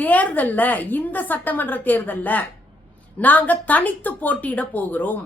தேர்தல்ல இந்த சட்டமன்ற தேர்தல்ல நாங்க தனித்து போட்டியிட போகிறோம்.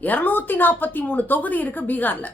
இருநூத்தி நாற்பத்தி மூணு தொகுதி இருக்கு பீகார்ல.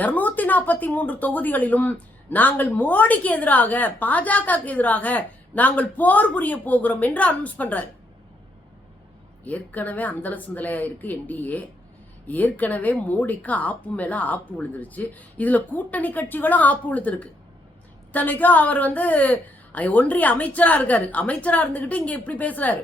இருநூத்தி நாற்பத்தி மூன்று தொகுதிகளிலும் நாங்கள் மோடிக்கு எதிராக பாஜகவுக்கு எதிராக நாங்கள் போர் புரிய போகிறோம் என்று அனௌன்ஸ் பண்றாரு. ஏற்கனவே அந்தல சிந்தலையா இருக்கு என்டிஏ. ஏற்கனவே மோடிக்கு ஆப்பு மேல ஆப்பு விழுந்துருச்சு. இதுல கூட்டணி கட்சிகளும் ஆப்பு விழுந்துருக்கு. இத்தனைக்கும் அவர் வந்து ஒன்றிய அமைச்சரா இருக்காரு. அமைச்சரா இருந்துகிட்டு இங்க இப்படி பேசுறாரு.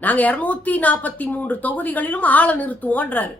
நாங்க இருநூத்தி நாற்பத்தி மூன்று தொகுதிகளிலும் ஆளை நிறுத்துவோன்றாரு.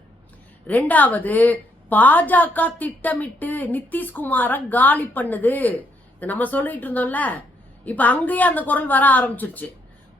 ரெண்டாவது பாஜக திட்டமிட்டு நிதிஷ்குமார காலி பண்ணுது. இதை நம்ம சொல்லிட்டு இருந்தோம்ல. இப்ப அங்கேயே அந்த குரல் வர ஆரம்பிச்சிருச்சு.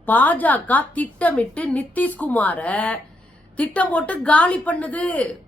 பாஜக திட்டமிட்டு நிதிஷ்குமார திட்டம் போட்டு காலி பண்ணுது.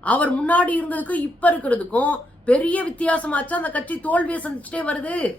அவர் முன்னாடி இருந்ததுக்கும் இப்ப இருக்கிறதுக்கும் பெரிய வித்தியாசமாச்சு. அந்த கட்சி தோல்வியை சந்திச்சுட்டே வருது.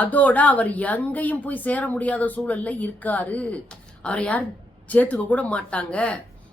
அதோட அவர் எங்கேயும் போய் சேர முடியாத சூழல்ல இருக்காரு. அவரை யாரும் சேர்த்துக்க கூட மாட்டாங்க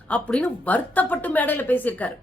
அப்படின்னு வருத்தப்பட்டு மேடையில பேசியிருக்காரு.